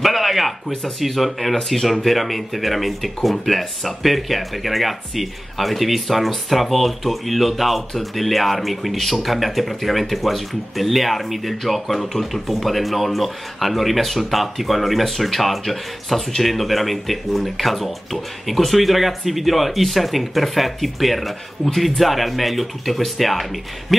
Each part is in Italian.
Bella raga, questa season è una season veramente veramente complessa. Perché? Perché ragazzi avete visto hanno stravolto il loadout delle armi Quindi sono cambiate praticamente quasi tutte. Le armi del gioco Hanno tolto il pompa del nonno, hanno rimesso il tattico, hanno rimesso il charge. Sta succedendo veramente un casotto. In questo video ragazzi vi dirò i setting perfetti per utilizzare al meglio tutte queste armi. Mi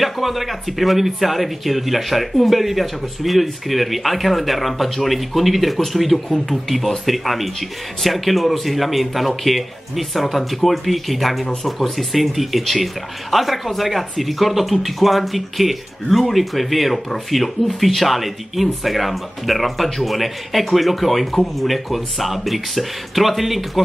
raccomando ragazzi prima di iniziare vi chiedo di lasciare un bel mi piace a questo video Di iscrivervi al canale del Rampagione, di condividere questo questo video con tutti i vostri amici. Se anche loro si lamentano che missano tanti colpi, che i danni non sono consistenti eccetera. Altra cosa ragazzi ricordo a tutti quanti che l'unico e vero profilo ufficiale di Instagram del rampagione è quello che ho in comune con Sabrix. Trovate il link qua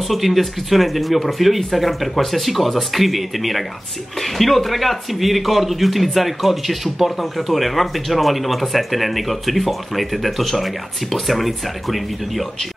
sotto in descrizione del mio profilo Instagram per qualsiasi cosa scrivetemi ragazzi. Inoltre ragazzi vi ricordo di utilizzare il codice supporta un creatore rampeggianomali97 nel negozio di Fortnite. Detto ciò ragazzi possiamo iniziare con il video di oggi.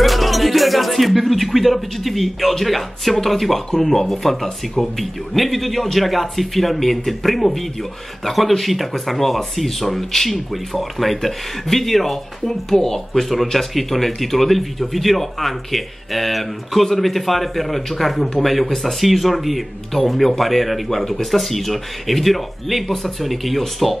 Ciao a tutti ragazzi e benvenuti qui da RPG TV E oggi ragazzi siamo tornati qua con un nuovo fantastico video. Nel video di oggi ragazzi finalmente il primo video da quando è uscita questa nuova season 5 di Fortnite. Vi dirò un po', questo l'ho già scritto nel titolo del video Vi dirò anche ehm, cosa dovete fare per giocarvi un po' meglio questa season Vi do un mio parere riguardo questa season E vi dirò le impostazioni che io sto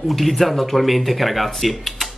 utilizzando attualmente che ragazzi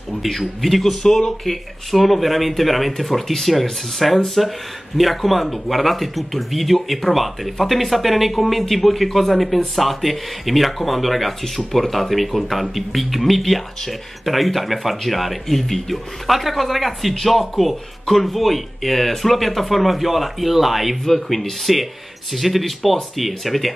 un bijou. Vi dico solo che sono veramente veramente fortissime queste sense. Mi raccomando, guardate tutto il video e provatele. Fatemi sapere nei commenti voi che cosa ne pensate e mi raccomando ragazzi, supportatemi con tanti big mi piace per aiutarmi a far girare il video. Altra cosa ragazzi, gioco con voi eh, sulla piattaforma Viola in live, quindi se se siete disposti, se avete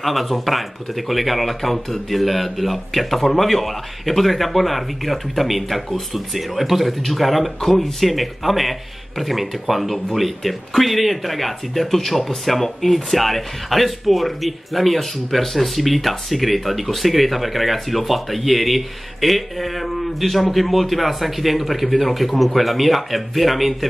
Amazon Prime, potete collegarlo all'account del, della piattaforma Viola e potrete abbonarvi gratuitamente al costo zero e potrete giocare a, con, insieme a me praticamente quando volete. Quindi niente ragazzi, detto ciò possiamo iniziare ad esporvi la mia super sensibilità segreta. Dico segreta perché ragazzi l'ho fatta ieri e ehm, diciamo che molti me la stanno chiedendo perché vedono che comunque la mira è veramente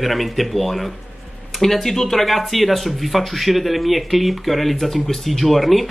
veramente buona. Innanzitutto ragazzi adesso vi faccio uscire delle mie clip che ho realizzato in questi giorni.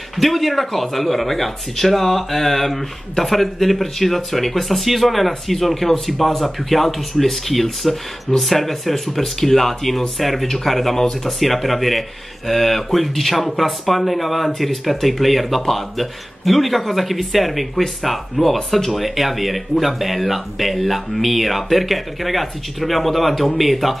Devo dire una cosa, allora ragazzi, c'era ehm, da fare delle precisazioni. Questa season è una season che non si basa più che altro sulle skills. Non serve essere super skillati, non serve giocare da mouse e tastiera per avere eh, quel, diciamo, quella spanna in avanti rispetto ai player da pad. L'unica cosa che vi serve in questa nuova stagione è avere una bella, bella mira. Perché? Perché ragazzi ci troviamo davanti a un meta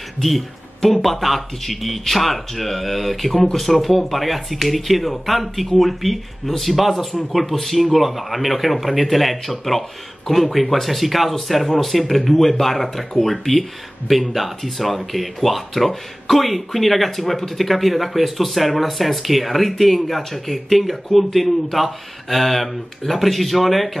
di pompa tattici di charge eh, che comunque sono pompa ragazzi che richiedono tanti colpi. Non si basa su un colpo singolo a meno che non prendete l'headshot però comunque in qualsiasi caso servono sempre 2-3 colpi bendati se no anche 4 Coi, quindi ragazzi come potete capire da questo serve una sense che ritenga cioè che tenga contenuta ehm, la precisione che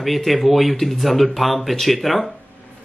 avete voi utilizzando il pump eccetera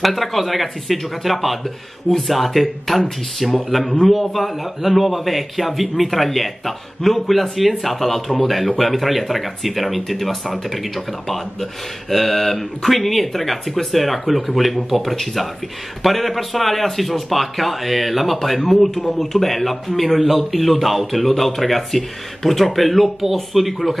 Altra cosa ragazzi, se giocate la pad usate tantissimo la nuova, la, la nuova vecchia mitraglietta, non quella silenziata, l'altro modello. Quella mitraglietta ragazzi è veramente devastante per chi gioca da pad. Ehm, quindi niente ragazzi, questo era quello che volevo un po' precisarvi. Parere personale, la season spacca, eh, la mappa è molto ma molto bella, meno il, il loadout. Il loadout ragazzi purtroppo è l'opposto di quello che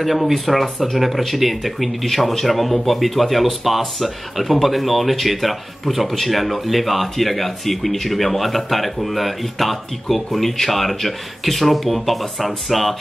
abbiamo visto nella stagione precedente, quindi diciamo ci eravamo un po' abituati allo spas, al pompa del nonno eccetera. Purtroppo purtroppo ce li hanno levati ragazzi quindi ci dobbiamo adattare con il tattico, con il charge che sono pompa abbastanza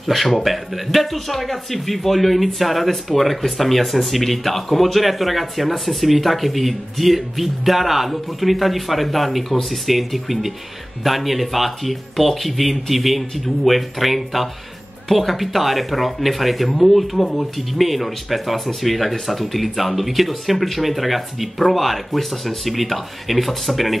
lasciamo perdere. Detto ciò ragazzi vi voglio iniziare ad esporre questa mia sensibilità. Come ho già detto ragazzi è una sensibilità che vi, di, vi darà l'opportunità di fare danni consistenti quindi danni elevati pochi 20 22 30 Può capitare però ne farete molto ma molti di meno rispetto alla sensibilità che state utilizzando. Vi chiedo semplicemente ragazzi di provare questa sensibilità e mi fate sapere nei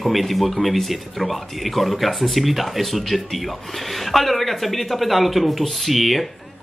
commenti voi come vi siete trovati. Ricordo che la sensibilità è soggettiva. Allora ragazzi abilità pedale ho ottenuto sì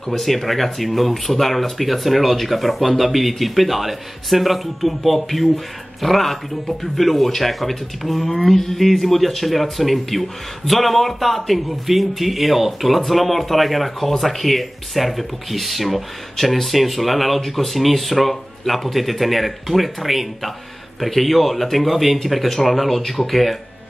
come sempre ragazzi non so dare una spiegazione logica però quando abiliti il pedale sembra tutto un po' più rapido, un po' più veloce, ecco, avete tipo un millesimo di accelerazione in più. Zona morta tengo 20 e 8, la zona morta raga è una cosa che serve pochissimo, cioè nel senso l'analogico sinistro la potete tenere pure 30, perché io la tengo a 20 perché ho l'analogico che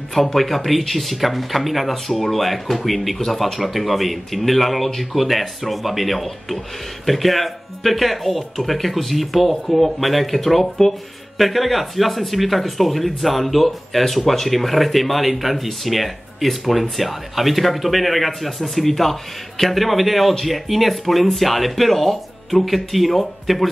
fa un po' i capricci, si cam cammina da solo, ecco, quindi cosa faccio? La tengo a 20. Nell'analogico destro va bene 8. Perché, perché 8? Perché così poco, ma neanche troppo? Perché ragazzi, la sensibilità che sto utilizzando, e adesso qua ci rimarrete male in tantissimi, è esponenziale. Avete capito bene ragazzi, la sensibilità che andremo a vedere oggi è in esponenziale, però trucchettino, tempo di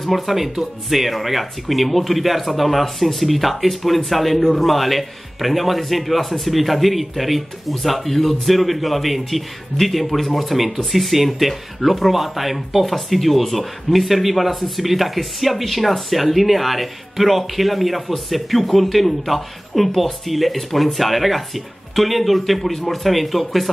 smorzamento zero ragazzi, quindi molto diversa da una sensibilità esponenziale normale. Prendiamo ad esempio la sensibilità di RIT, RIT usa lo 0,20 di tempo di smorzamento, si sente, l'ho provata, è un po' fastidioso, mi serviva una sensibilità che si avvicinasse al lineare, però che la mira fosse più contenuta, un po' stile esponenziale. Ragazzi, togliendo il tempo di smorzamento questa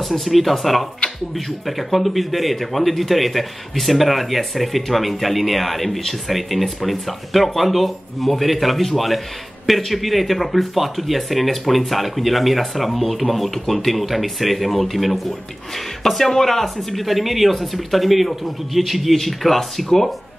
sensibilità sarà un bijou perché quando builderete, quando editerete vi sembrerà di essere effettivamente a lineare invece sarete in esponenziale però quando muoverete la visuale percepirete proprio il fatto di essere in esponenziale quindi la mira sarà molto ma molto contenuta e messerete molti meno colpi. Passiamo ora alla sensibilità di mirino. Sensibilità di mirino ho ottenuto 10-10 il classico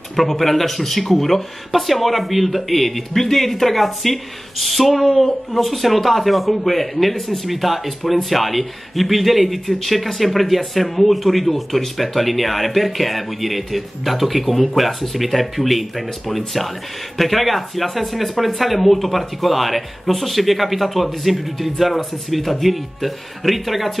proprio per andare sul sicuro. Passiamo ora a build edit. Build edit ragazzi sono non so se notate ma comunque nelle sensibilità esponenziali il build edit cerca sempre di essere molto ridotto rispetto al lineare. Perché voi direte dato che comunque la sensibilità è più lenta in esponenziale? Perché ragazzi la sensibilità in esponenziale è molto particolare. Non so se vi è capitato ad esempio di utilizzare una sensibilità di RIT. RIT ragazzi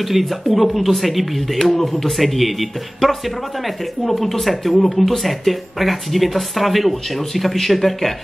utilizza 1.6 di build e 1.6 di edit. Però se provate a mettere 1.7 e 1.7 ragazzi ragazzi diventa straveloce, non si capisce il perché.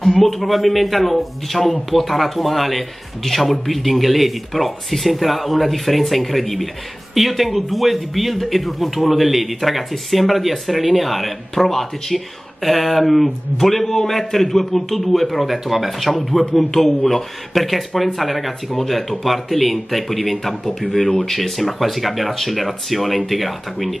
Molto probabilmente hanno diciamo un po' tarato male diciamo il building e l'edit però si sente una differenza incredibile. Io tengo 2 di build e 2.1 dell'edit ragazzi sembra di essere lineare provateci ehm, volevo mettere 2.2 però ho detto vabbè facciamo 2.1 perché esponenziale ragazzi come ho già detto parte lenta e poi diventa un po' più veloce sembra quasi che abbia l'accelerazione integrata quindi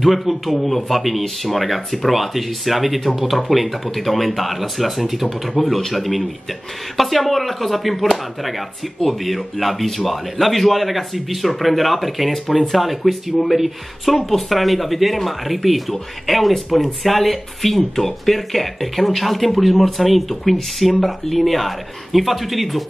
2.1 va benissimo ragazzi provateci se la vedete un po' troppo lenta potete aumentarla se la sentite un po' troppo veloce la diminuite. Passiamo ora alla cosa più importante ragazzi ovvero la visuale la visuale ragazzi vi sorprenderà perché in esponenziale questi numeri sono un po' strani da vedere ma ripeto è un esponenziale finto perché? Perché non c'ha il tempo di smorzamento, quindi sembra lineare. Infatti utilizzo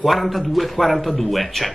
42-42, cioè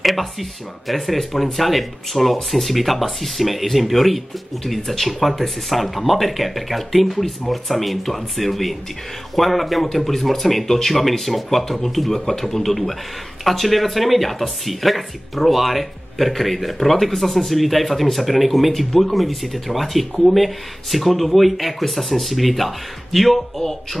è bassissima, per essere esponenziale sono sensibilità bassissime, esempio RIT utilizza 50 e 60, ma perché? Perché ha il tempo di smorzamento a 0,20, qua non abbiamo tempo di smorzamento, ci va benissimo 4.2 e 4.2, accelerazione immediata sì, ragazzi provare per credere. Provate questa sensibilità e fatemi sapere nei commenti voi come vi siete trovati e come secondo voi è questa sensibilità. Io ho, ci ho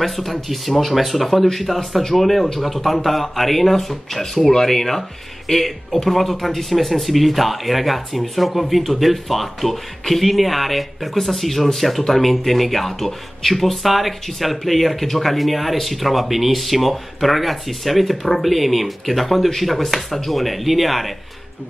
messo tantissimo, ci ho messo da quando è uscita la stagione, ho giocato tanta arena, cioè solo arena e ho provato tantissime sensibilità e ragazzi mi sono convinto del fatto che lineare per questa season sia totalmente negato ci può stare che ci sia il player che gioca lineare si trova benissimo però ragazzi se avete problemi che da quando è uscita questa stagione lineare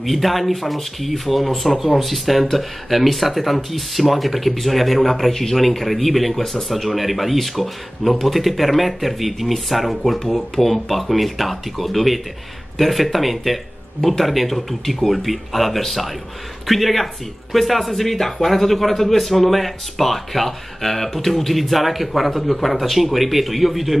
i danni fanno schifo, non sono consistent, eh, missate tantissimo anche perché bisogna avere una precisione incredibile in questa stagione, ribadisco, non potete permettervi di missare un colpo pompa con il tattico, dovete perfettamente buttare dentro tutti i colpi all'avversario. Quindi ragazzi questa è la sensibilità. 42-42 secondo me spacca. Eh, potevo utilizzare anche 42-45 ripeto io vi do in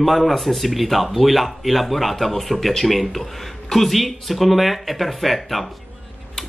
mano una sensibilità. Voi la elaborate a vostro piacimento. Così secondo me è perfetta.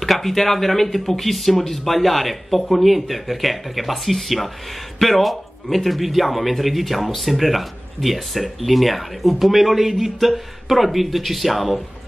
Capiterà veramente pochissimo di sbagliare. Poco niente perché? Perché è bassissima. Però mentre buildiamo mentre editiamo sembrerà di essere lineare. Un po' meno l'edit però al build ci siamo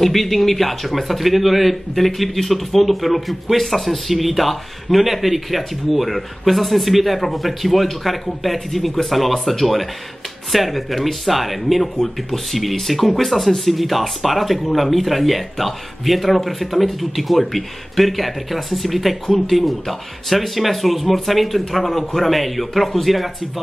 il building mi piace, come state vedendo nelle, delle clip di sottofondo, per lo più questa sensibilità non è per i creative warrior, questa sensibilità è proprio per chi vuole giocare competitive in questa nuova stagione serve per missare meno colpi possibili. Se con questa sensibilità sparate con una mitraglietta, vi entrano perfettamente tutti i colpi. Perché? Perché la sensibilità è contenuta. Se avessi messo lo smorzamento entravano ancora meglio, però così ragazzi va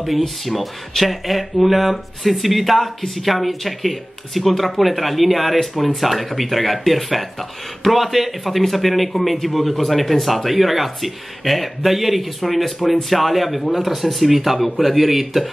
benissimo. Cioè è una sensibilità che si chiami, cioè che si contrappone tra lineare e esponenziale, capite ragazzi? Perfetta. Provate e fatemi sapere nei commenti voi che cosa ne pensate. Io ragazzi, è da ieri che sono in esponenziale, avevo un'altra sensibilità, avevo quella di RIT,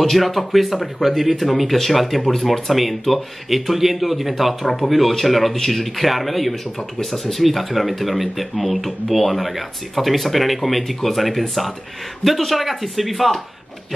ho girato a questa perché quella di Rite non mi piaceva il tempo di smorzamento e togliendolo diventava troppo veloce allora ho deciso di crearmela. Io mi sono fatto questa sensibilità che è veramente veramente molto buona ragazzi. Fatemi sapere nei commenti cosa ne pensate. Detto ciò ragazzi se vi fa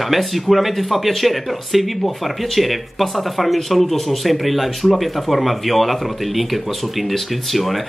a me sicuramente fa piacere, però se vi può far piacere passate a farmi un saluto, sono sempre in live sulla piattaforma Viola, trovate il link qua sotto in descrizione,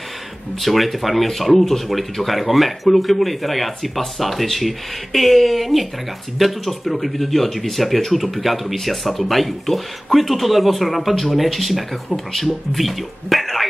se volete farmi un saluto, se volete giocare con me, quello che volete ragazzi, passateci. E niente ragazzi, detto ciò spero che il video di oggi vi sia piaciuto, più che altro vi sia stato d'aiuto, qui è tutto dal vostro rampaggione e ci si becca con un prossimo video. Beh!